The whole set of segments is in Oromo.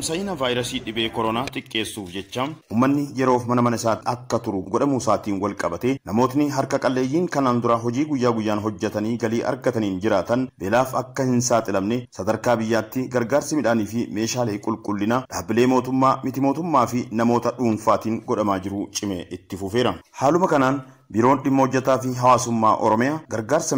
Tamsa'ina vaayirasii dhibee koronaa xiqqeessuuf jecha uummanni yeroof mana mana isaatti akka turu godhamuu isaatiin wal qabatee namootni harka qalleeyyiin kanaan dura hojii guyyaa guyyaan hojjetanii galii argataniin jiraatan beelaaf akka hin saaxilamne sadarkaa biyyaatti gargaarsi midhaanii fi meeshaalee qulqullinaa dhaabbilee mootummaa miti mootummaa fi namoota dhuunfaatiin godhamaa jiru cimee itti fufeera. Haaluma kanaan biiroon dhimma hojjetaa fi hawaasummaa oromiyaa gargaarsa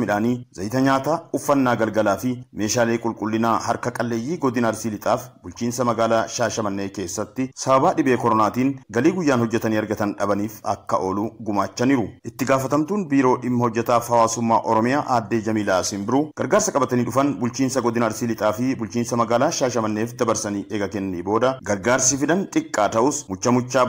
midhaanii zayita nyaataa uffannaa galgalaa fi meeshaalee qulqullinaa harka qalleeyyii godina arsii lixaaf bulchiinsa magaalaa shaashamannee keessatti sababaa dhibee koronaatiin galii guyyaan hojjetanii argatan dhabaniif akka oolu gumaachaniiru. Itti gaafatamtuun biiroo dhimma hojjetaaf hawaasummaa oromiyaa aaddee jamiilaa simbiruu gargaarsa qabatanii dhufan bulchiinsa godina arsii lixaa fi bulchiinsa magaalaa shaashamanneef dabarsanii eega kennanii booda gargaarsi fidan xiqqaa ta'us mucha muchaa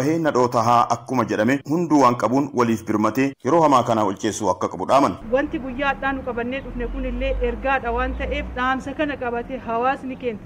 bahee nadhoota haa akkuma jedhame hunduu waan qabuun waliif birmatee yeroo hamaa kana olcheessuu akka qabu dhaaman. Wanti guyyaa addaa nu qabannee dhufne kun illee ergaadha waan ta'eef dhaamsa kana qabate hawaasni keenya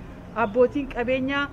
abbootiin qabeenyaa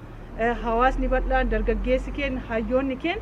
hawaasni bal'aan dargaggeessi keenya hayyoonni keenya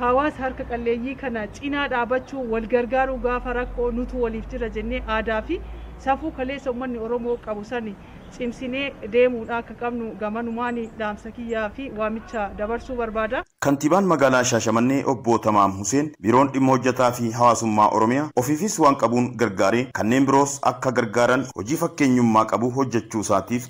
hawaasa harka qalleeyyii kana cinaa dhaabachuu wal gargaaruu gaafa rakkoo nutu waliif jira jennee aadaa fi safuu kaleessa uummanni Oromoo qabu sani cimsinee deemuudha akka qabnu gamanumaan dhaamsa kiyyaa fi waamicha dabarsuu barbaada. Kantiibaan magaalaa Shaashamannee obbo Tamaam Huseen biiroon dhimma hojjetaa fi hawaasummaa Oromiyaa ofiifis waan qabuun gargaaree kanneen biroos akka gargaaran hojii fakkeenyummaa qabu hojjechuu isaatiif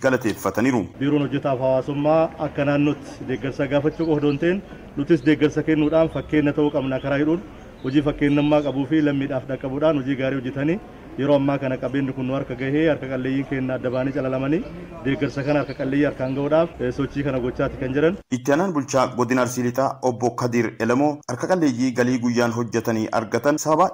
galateeffataniiru. Biiroon hojjetaaf hawaasummaa akka naannootti deeggarsa gaafachuu qofa ta'in nutis deeggarsa kennuudhaan fakkeenya ta'uu qabna karaa hidhuun hojii fakkeenyummaa qabuu fi lammiidhaaf dhaqqabuudhaan hojii gaarii hojjetanii yeroo ammaa kana qabeenyi kun harka gahee harka qalleeyyiin keenya adda baanii calalamanii deeggarsa kana harka qalleeyyii harkaan gahuudhaaf sochii kana gochaati kan jiran. Itti aanaan bulchaa godina Arsii Lixaa obbo Kadir Elamoo harka qalleeyyii galii guyyaan hojjetanii argatan sababa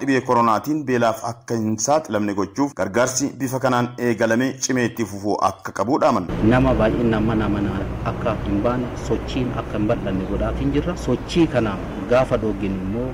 dhibee koronaatiin beelaaf akka hin saaxilamne gochuuf gargaarsi bifa kanaan eegalame cimee itti fufuu akka qabu dhaaman. Nama baay'inaan mana mana akka hin baane sochiin akka hin bal'anne godhaatiin jirra. Sochii kana gaafa dhooginu immoo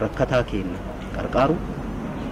rakkataa keenya qarqaaru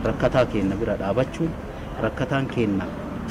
rakkataa keenya bira dhaabachuun rakkataan keenya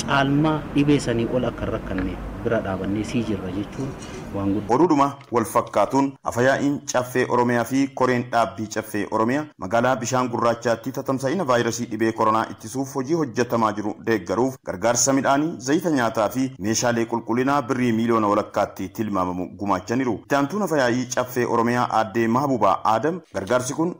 caalmaa dhibee sanii ol akka hin rakkanne bira dhaabannee sii jirra jechuun waan guddaa. Oduudhuma wal fakkaatuun afayaa'iin caffee Oromiyaa fi koreen dhaabbii caffee Oromiyaa magaalaa bishaan gurraachaatti tatamsa'ina vaayirasii dhibee koronaa ittisuuf hojii hojjetamaa jiru deeggaruuf gargaarsa midhaanii zayita nyaataa fi meeshaalee qulqullinaa birrii miiliyoona walakkaatti tilmaamamu gumaachaniiru. Itti afayaa'ii caffee Oromiyaa aaddee Mahbubaa Aadam gargaarsi kun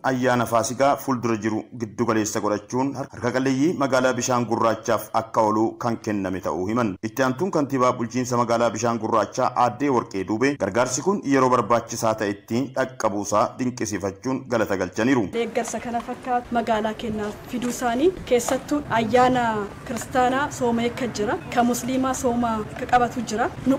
ayyaana faasigaa fuuldura jiru giddu galeessa godhachuun harka qalleeyyii magaalaa bishaan gurraachaaf akka oolu kan kenname ta'uu himan. Itti aantuun kantiibaa bulchiinsa magaalaa bishaan gurraachaa aaddee warqee duube gargaarsi kun yeroo barbaachisaa ta'etti dhaqqabuusaa dinqisiifachuun galata galchaniiru. Deeggarsa kana fakkaatu magaalaa keenyaaf fiduu isaanii keessattuu ayyaana kiristaanaa sooma eekka jira kan musliimaa sooma qabatu jira nu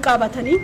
qabatanii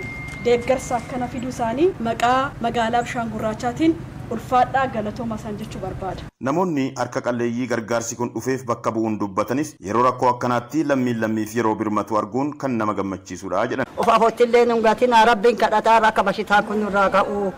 deeggarsa akkana fiduu isaanii maqaa magaalaa bishaan gurraachaatiin ulfaadhaa galatooma isaan jechuu barbaada. Namoonni harka qalleeyyii gargaarsi kun dhufeef bakka bu'uun dubbatanis yeroo rakkoo akkanaatti lammiin lammiif yeroo birmatu arguun kan nama gammachiisudha jedhan. Of afottillee dhungaatiin rabbiin kadhataa akka bashitaa kun nurraa ka'u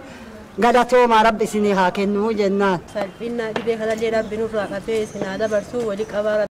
galatooma rabbi isinii haa kennuu jennaan. Salphina dhibee kanallee rabbi nurraa qabee isin haa dabarsuu walii qabaa